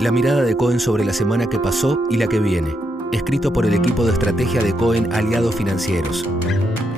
La mirada de Cohen sobre la semana que pasó y la que viene. Escrito por el equipo de estrategia de Cohen Aliados Financieros.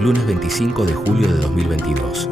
Lunes 25 de julio de 2022.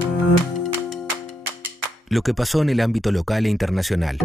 Lo que pasó en el ámbito local e internacional.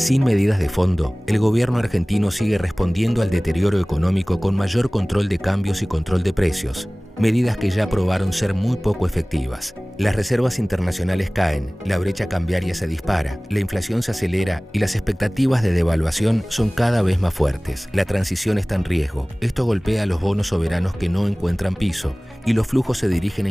Sin medidas de fondo, el gobierno argentino sigue respondiendo al deterioro económico con mayor control de cambios y control de precios, medidas que ya probaron ser muy poco efectivas. Las reservas internacionales caen, la brecha cambiaria se dispara, la inflación se acelera y las expectativas de devaluación son cada vez más fuertes. La transición está en riesgo. Esto golpea a los bonos soberanos que no encuentran piso y los flujos se dirigen a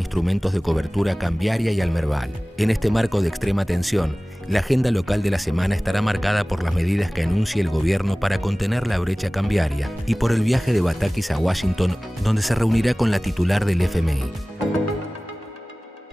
instrumentos de cobertura cambiaria y al merval. En este marco de extrema tensión, la agenda local de la semana estará marcada por las medidas que anuncie el gobierno para contener la brecha cambiaria y por el viaje de Batakis a Washington, donde se reunirá con la titular del FMI.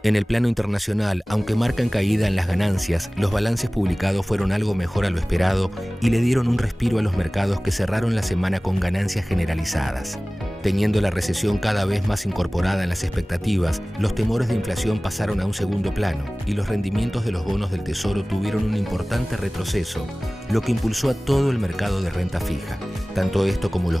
En el plano internacional, aunque marcan caída en las ganancias, los balances publicados fueron algo mejor a lo esperado y le dieron un respiro a los mercados que cerraron la semana con ganancias generalizadas. Teniendo la recesión cada vez más incorporada en las expectativas, los temores de inflación pasaron a un segundo plano y los rendimientos de los bonos del Tesoro tuvieron un importante retroceso, lo que impulsó a todo el mercado de renta fija. Tanto esto como los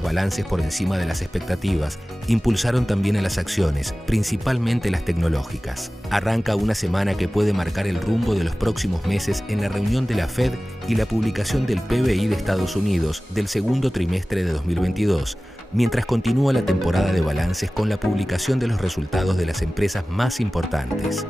balances por encima de las expectativas impulsaron también a las acciones, principalmente las tecnológicas. Arranca una semana que puede marcar el rumbo de los próximos meses en la reunión de la Fed y la publicación del PBI de Estados Unidos del segundo trimestre de 2022, mientras continúa la temporada de balances con la publicación de los resultados de las empresas más importantes.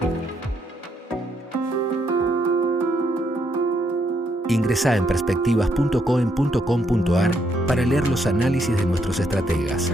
Ingresa en perspectivas.coen.com.ar para leer los análisis de nuestros estrategas.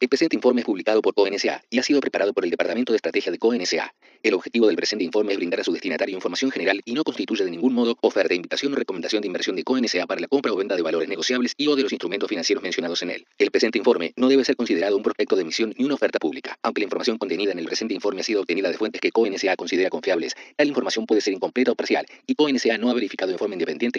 El presente informe es publicado por CONSA y ha sido preparado por el Departamento de Estrategia de CONSA. El objetivo del presente informe es brindar a su destinatario información general y no constituye de ningún modo oferta, invitación o recomendación de inversión de CONSA para la compra o venta de valores negociables y o de los instrumentos financieros mencionados en él. El presente informe no debe ser considerado un prospecto de emisión ni una oferta pública. Aunque la información contenida en el presente informe ha sido obtenida de fuentes que CONSA considera confiables, tal información puede ser incompleta o parcial y CONSA no ha verificado en forma independiente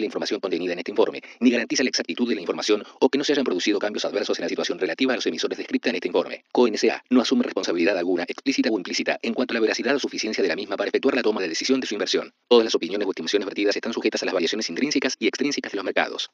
la información contenida en este informe, ni garantiza la exactitud de la información o que no se hayan producido cambios adversos en la situación relativa a los emisores descrita en este informe. CONSA no asume responsabilidad alguna, explícita o implícita, en cuanto a la veracidad o suficiencia de la misma para efectuar la toma de decisión de su inversión. Todas las opiniones o estimaciones vertidas están sujetas a las variaciones intrínsecas y extrínsecas de los mercados.